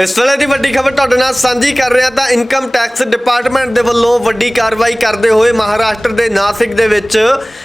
ਇਸ ਵੇਲੇ ਦੀ ਵੱਡੀ ਖਬਰ ਤੁਹਾਡੇ ਨਾਲ ਸਾਂਝੀ ਕਰ ਰਿਹਾ ਤਾਂ ਇਨਕਮ ਟੈਕਸ ਡਿਪਾਰਟਮੈਂਟ ਦੇ ਵੱਲੋਂ ਵੱਡੀ ਕਾਰਵਾਈ ਕਰਦੇ ਹੋਏ ਮਹਾਰਾਸ਼ਟਰ ਦੇ ਨਾਸਿਕ ਦੇ ਵਿੱਚ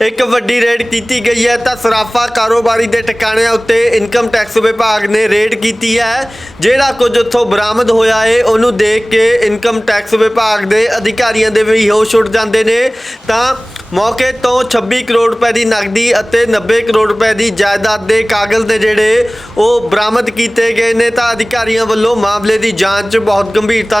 ਇੱਕ ਵੱਡੀ ਰੇਡ ਕੀਤੀ ਗਈ ਹੈ ਤਾਂ ਸਰਾਫਾ ਕਾਰੋਬਾਰੀ ਦੇ ਟਿਕਾਣਿਆਂ ਉੱਤੇ ਇਨਕਮ ਟੈਕਸ ਵਿਭਾਗ ਨੇ ਰੇਡ ਕੀਤੀ ਹੈ। ਜਿਹੜਾ ਕੁਝ ਉੱਥੋਂ ਬਰਾਮਦ ਹੋਇਆ ਹੈ ਉਹਨੂੰ ਦੇਖ ਕੇ ਇਨਕਮ ਟੈਕਸ ਵਿਭਾਗ ਦੇ ਅਧਿਕਾਰੀਆਂ ਦੇ ਵੀ ਹੋਸ਼ ਉੱਡ ਜਾਂਦੇ ਨੇ। ਤਾਂ ਮੌਕੇ ਤੋਂ 26 ਕਰੋੜ ਰੁਪਏ ਦੀ ਨਕਦੀ ਅਤੇ 90 ਕਰੋੜ ਰੁਪਏ ਦੀ ਜਾਇਦਾਦ ਦੇ ਕਾਗਜ਼ ਦੇ ਜਿਹੜੇ ਉਹ ਬਰਾਮਦ ਕੀਤੇ ਗਏ ਨੇ ਤਾਂ ਅਧਿਕਾਰੀਆਂ ਵੱਲੋਂ ਮਾਮਲੇ ਦੀ ਜਾਂਚ ਬਹੁਤ ਗੰਭੀਰਤਾ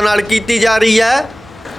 ਨਾਲ ਕੀਤੀ ਜਾ ਰਹੀ ਹੈ।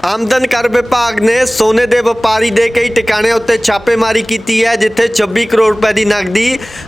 ਆਮਦਨ ਕਰ ਵਿਭਾਗ ਨੇ ਸੋਨੇ ਦੇ ਵਪਾਰੀ ਦੇ ਕਈ ਟਿਕਾਣਿਆਂ ਉੱਤੇ ਛਾਪੇਮਾਰੀ ਕੀਤੀ ਹੈ, ਜਿੱਥੇ 26 ਕਰੋੜ ਰੁਪਏ ਦੀ ਨਕਦੀ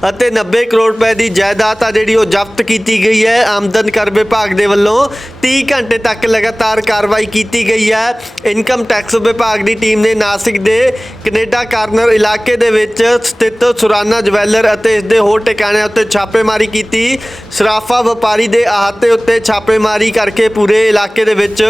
ਅਤੇ 90 ਕਰੋੜ ਰੁਪਏ ਦੀ ਜਾਇਦਾਦ ਆ ਜਿਹੜੀ ਉਹ ਜ਼ਬਤ ਕੀਤੀ ਗਈ ਹੈ। ਆਮਦਨ ਕਰ ਵਿਭਾਗ ਦੇ ਵੱਲੋਂ 30 ਘੰਟੇ ਤੱਕ ਲਗਾਤਾਰ ਕਾਰਵਾਈ ਕੀਤੀ ਗਈ ਹੈ। ਇਨਕਮ ਟੈਕਸ ਵਿਭਾਗ ਦੀ ਟੀਮ ਨੇ ਨਾਸਿਕ ਦੇ ਕੈਨੇਡਾ ਕਾਰਨਰ ਇਲਾਕੇ ਦੇ ਵਿੱਚ ਸਥਿਤ ਸੁਰਾਨਾ ਜਵੈਲਰ ਅਤੇ ਇਸ ਦੇ ਹੋਰ ਟਿਕਾਣਿਆਂ ਉੱਤੇ ਛਾਪੇਮਾਰੀ ਕੀਤੀ। ਸਰਾਫਾ ਵਪਾਰੀ ਦੇ ਅਹਾਤੇ ਉੱਤੇ ਛਾਪੇਮਾਰੀ ਕਰਕੇ ਪੂਰੇ ਇਲਾਕੇ ਦੇ ਵਿੱਚ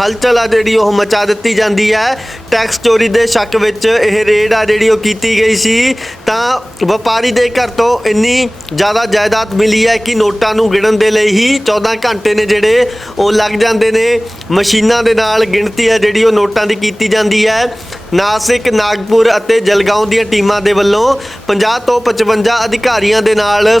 ਹਲਚਲ ਆ ਜਿਹੜੀ ਉਹ ਮਚਾ ਦਿੱਤੀ ਜਾਂਦੀ ਹੈ। ਟੈਕਸ ਚੋਰੀ ਦੇ ਸ਼ੱਕ ਵਿੱਚ ਇਹ ਰੇਡ ਆ ਜਿਹੜੀ ਉਹ ਕੀਤੀ ਗਈ ਸੀ। ਤਾਂ ਵਪਾਰੀ ਦੇ ਘਰ ਤੋਂ ਇੰਨੀ ਜ਼ਿਆਦਾ ਜਾਇਦਾਦ ਮਿਲੀ ਹੈ ਕਿ ਨੋਟਾਂ ਨੂੰ ਗਿਣਨ ਦੇ ਲਈ ਹੀ 14 ਘੰਟੇ ਨੇ ਜਿਹੜੇ ਉਹ ਲੱਗ ਜਾਂਦੇ ਨੇ। ਮਸ਼ੀਨਾਂ ਦੇ ਨਾਲ ਗਿਣਤੀ ਹੈ ਜਿਹੜੀ ਉਹ ਨੋਟਾਂ ਦੀ ਕੀਤੀ ਜਾਂਦੀ ਹੈ। ਨਾਸਿਕ, ਨਾਗਪੁਰ ਅਤੇ ਜਲਗਾਉਂ ਦੀਆਂ ਟੀਮਾਂ ਦੇ ਵੱਲੋਂ 50 ਤੋਂ 55 ਅਧਿਕਾਰੀਆਂ ਦੇ ਨਾਲ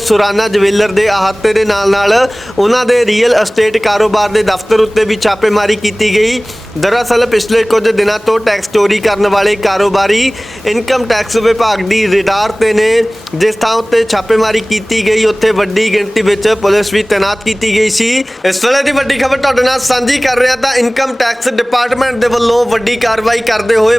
ਸੁਰਾਨਾ ਜਵੈਲਰ ਦੇ ਅਹਾਤੇ ਦੇ ਨਾਲ ਨਾਲ ਉਹਨਾਂ ਦੇ ਰੀਅਲ ਅਸਟੇਟ ਕਾਰੋਬਾਰ ਦੇ ਦਫ਼ਤਰ ਉੱਤੇ ਵੀ ਛਾਪੇਮਾਰੀ ਕੀਤੀ ਗਈ। ਦਰਅਸਲ ਪਿਛਲੇ ਕੁਝ ਦਿਨਾਂ ਤੋਂ ਟੈਕਸ ਚੋਰੀ ਕਰਨ ਵਾਲੇ ਕਾਰੋਬਾਰੀ ਇਨਕਮ ਟੈਕਸ ਵਿਭਾਗ ਦੀ ਰਡਾਰ ਤੇ ਨੇ। ਜਿਸ ਥਾਂ ਉੱਤੇ ਛਾਪੇਮਾਰੀ ਕੀਤੀ ਗਈ, ਉੱਥੇ ਵੱਡੀ ਗਿਣਤੀ ਵਿੱਚ ਪੁਲਿਸ ਵੀ ਤਾਇਨਾਤ ਕੀਤੀ ਗਈ ਸੀ। ਇਸ ਵੇਲੇ ਦੀ ਵੱਡੀ ਖਬਰ ਤੁਹਾਡੇ ਨਾਲ ਸਾਂਝੀ ਕਰ ਰਿਹਾ ਤਾਂ ਇਨਕਮ ਟੈਕਸ ਡਿਪਾਰਟਮੈਂਟ ਦੇ ਵੱਲੋਂ ਵੱਡੀ ਕਾਰਵਾਈ ਕਰਦੇ ਹੋਏ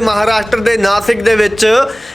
ਮਹਾਰਾਸ਼ਟਰ ਦੇ ਨਾਸਿਕ ਦੇ ਵਿੱਚ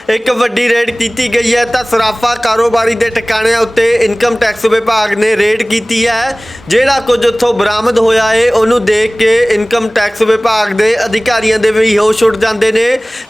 ਇੱਕ ਵੱਡੀ ਰੇਡ ਕੀਤੀ ਗਈ ਹੈ। ਤਾਂ ਸਰਾਫਾ ਕਾਰੋਬਾਰੀ ਦੇ ਟਿਕਾਣਿਆਂ ਉੱਤੇ ਇਨਕਮ ਟੈਕਸ ਵਿਭਾਗ ਨੇ ਰੇਡ ਕੀਤੀ ਹੈ। ਜਿਹੜਾ ਕੁਝ ਉੱਥੋਂ ਬਰਾਮਦ ਹੋਇਆ ਹੈ ਉਹਨੂੰ ਦੇਖ ਕੇ ਇਨਕਮ ਟੈਕਸ ਵਿਭਾਗ ਦੇ ਅਧਿਕਾਰੀਆਂ ਦੇ ਵੀ ਹੋਸ਼ ਉੱਡ ਜਾਂਦੇ ਨੇ।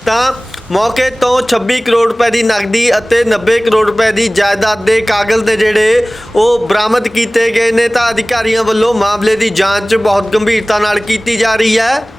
ਤਾਂ ਮੌਕੇ ਤੋਂ 26 ਕਰੋੜ ਰੁਪਏ ਦੀ ਨਕਦੀ ਅਤੇ 90 ਕਰੋੜ ਰੁਪਏ ਦੀ ਜਾਇਦਾਦ ਦੇ ਕਾਗਜ਼ ਦੇ ਜਿਹੜੇ ਉਹ ਬਰਾਮਦ ਕੀਤੇ ਗਏ ਨੇ। ਤਾਂ ਅਧਿਕਾਰੀਆਂ ਵੱਲੋਂ ਮਾਮਲੇ ਦੀ ਜਾਂਚ ਬਹੁਤ ਗੰਭੀਰਤਾ ਨਾਲ ਕੀਤੀ ਜਾ ਰਹੀ ਹੈ।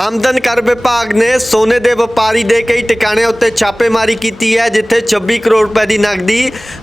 ਆਮਦਨ ਕਰ ਵਿਭਾਗ ਨੇ ਸੋਨੇ ਦੇ ਵਪਾਰੀ ਦੇ ਕਈ ਟਿਕਾਣਿਆਂ ਉੱਤੇ ਛਾਪੇਮਾਰੀ ਕੀਤੀ ਹੈ, ਜਿੱਥੇ 26 ਕਰੋੜ ਰੁਪਏ ਦੀ ਨਕਦੀ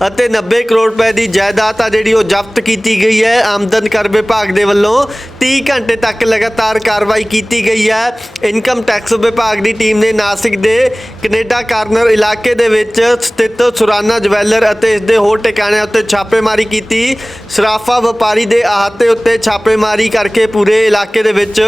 ਅਤੇ 90 ਕਰੋੜ ਰੁਪਏ ਦੀ ਜਾਇਦਾਦ ਆ ਜਿਹੜੀ ਉਹ ਜ਼ਬਤ ਕੀਤੀ ਗਈ ਹੈ। ਆਮਦਨ ਕਰ ਵਿਭਾਗ ਦੇ ਵੱਲੋਂ 30 ਘੰਟੇ ਤੱਕ ਲਗਾਤਾਰ ਕਾਰਵਾਈ ਕੀਤੀ ਗਈ ਹੈ। ਇਨਕਮ ਟੈਕਸ ਵਿਭਾਗ ਦੀ ਟੀਮ ਨੇ ਨਾਸਿਕ ਦੇ ਕੈਨੇਡਾ ਕਾਰਨਰ ਇਲਾਕੇ ਦੇ ਵਿੱਚ ਸਥਿਤ ਸੁਰਾਨਾ ਜਵੈਲਰ ਅਤੇ ਇਸ ਦੇ ਹੋਰ ਟਿਕਾਣਿਆਂ ਉੱਤੇ ਛਾਪੇਮਾਰੀ ਕੀਤੀ। ਸਰਾਫਾ ਵਪਾਰੀ ਦੇ ਅਹਾਤੇ ਉੱਤੇ ਛਾਪੇਮਾਰੀ ਕਰਕੇ ਪੂਰੇ ਇਲਾਕੇ ਦੇ ਵਿੱਚ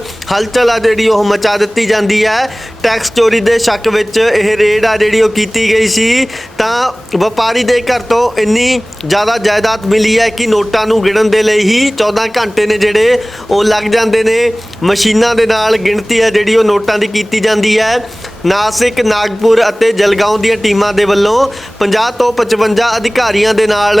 ਹਲਚਲ ਆ ਜਿਹੜੀ ਉਹ ਮਚਾ ਦਿੱਤੀ ਜਾਂਦੀ ਹੈ। ਟੈਕਸ ਚੋਰੀ ਦੇ ਸ਼ੱਕ ਵਿੱਚ ਇਹ ਰੇਡ ਆ ਜਿਹੜੀ ਉਹ ਕੀਤੀ ਗਈ ਸੀ। ਤਾਂ ਵਪਾਰੀ ਦੇ ਘਰ ਤੋਂ ਇੰਨੀ ਜ਼ਿਆਦਾ ਜਾਇਦਾਦ ਮਿਲੀ ਹੈ ਕਿ ਨੋਟਾਂ ਨੂੰ ਗਿਣਨ ਦੇ ਲਈ ਹੀ 14 ਘੰਟੇ ਨੇ ਜਿਹੜੇ ਉਹ ਲੱਗ ਜਾਂਦੇ ਨੇ। ਮਸ਼ੀਨਾਂ ਦੇ ਨਾਲ ਗਿਣਤੀ ਹੈ ਜਿਹੜੀ ਉਹ ਨੋਟਾਂ ਦੀ ਕੀਤੀ ਜਾਂਦੀ ਹੈ। ਨਾਸਿਕ, ਨਾਗਪੁਰ ਅਤੇ ਜਲਗਾਉਂ ਦੀਆਂ ਟੀਮਾਂ ਦੇ ਵੱਲੋਂ 50 ਤੋਂ 55 ਅਧਿਕਾਰੀਆਂ ਦੇ ਨਾਲ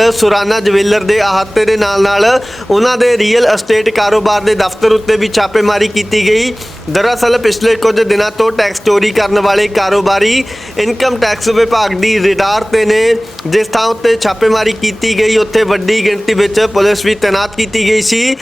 ਸੁਰਾਨਾ ਜਵੈਲਰ ਦੇ ਅਹਾਤੇ ਦੇ ਨਾਲ ਨਾਲ ਉਹਨਾਂ ਦੇ ਰੀਅਲ ਅਸਟੇਟ ਕਾਰੋਬਾਰ ਦੇ ਦਫ਼ਤਰ ਉੱਤੇ ਵੀ ਛਾਪੇਮਾਰੀ ਕੀਤੀ ਗਈ। ਦਰਅਸਲ ਪਿਛਲੇ ਕੁਝ ਦਿਨਾਂ ਤੋਂ ਟੈਕਸ ਚੋਰੀ ਕਰਨ ਵਾਲੇ ਕਾਰੋਬਾਰੀ ਇਨਕਮ ਟੈਕਸ ਵਿਭਾਗ ਦੀ ਰਿਡਾਰ ਤੇ ਨੇ। ਜਿਸ ਥਾਂ ਉੱਤੇ ਛਾਪੇਮਾਰੀ ਕੀਤੀ ਗਈ, ਉੱਥੇ ਵੱਡੀ ਗਿਣਤੀ ਵਿੱਚ ਪੁਲਿਸ ਵੀ ਤਾਇਨਾਤ ਕੀਤੀ ਗਈ ਸੀ।